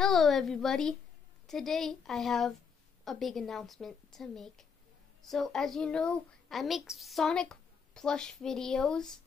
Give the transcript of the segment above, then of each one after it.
Hello, everybody. Today I have a big announcement to make. So, as you know, I make Sonic plush videos,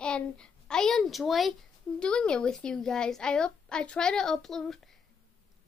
and I enjoy doing it with you guys. I up, I try to upload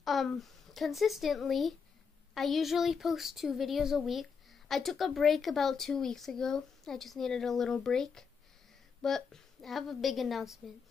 um consistently. I usually post two videos a week. I took a break about two weeks ago. I just needed a little break, but I have a big announcement.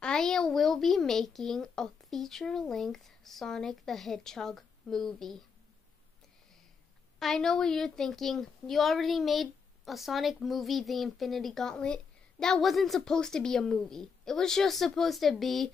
I will be making a feature length Sonic the Hedgehog movie. I know what you're thinking. You already made a Sonic movie, The Infinity Gauntlet. That wasn't supposed to be a movie. It was just supposed to be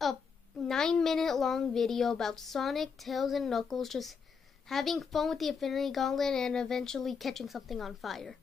a nine minute long video about Sonic, Tails, and Knuckles just having fun with the Infinity Gauntlet and eventually catching something on fire.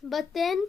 But then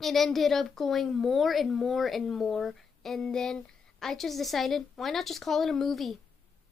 it ended up going more and more and more and then I just decided, why not just call it a movie?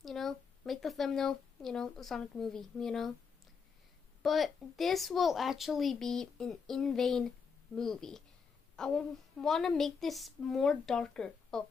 You know, make the thumbnail, you know, a Sonic movie, you know? But this will actually be an in vain movie. I want to make this more darker. Oh,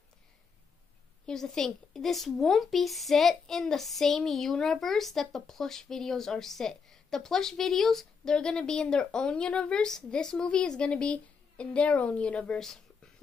here's the thing this won't be set in the same universe that the plush videos are set. The plush videos, they're going to be in their own universe. This movie is going to be in their own universe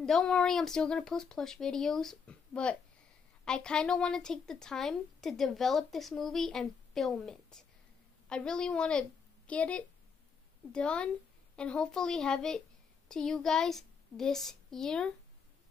don't worry, I'm still going to post plush videos, but I kind of want to take the time to develop this movie and film it. I really want to get it done and hopefully have it to you guys this year.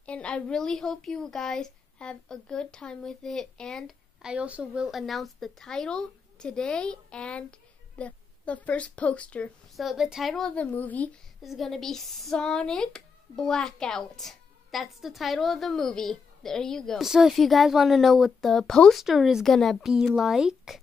And I really hope you guys have a good time with it. And I also will announce the title today and the the first poster. So the title of the movie is going to be Sonic Blackout. That's the title of the movie. There you go. So if you guys want to know what the poster is gonna be like,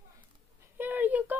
here you go.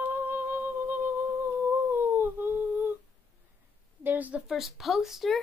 There's the first poster.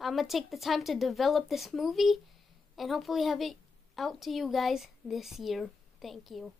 I'm gonna take the time to develop this movie and hopefully have it out to you guys this year. Thank you.